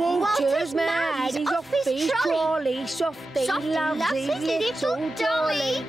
Walter's Walter's mad, mad, he's off his trolley. Softy, Softy loves, loves his little little dolly. dolly.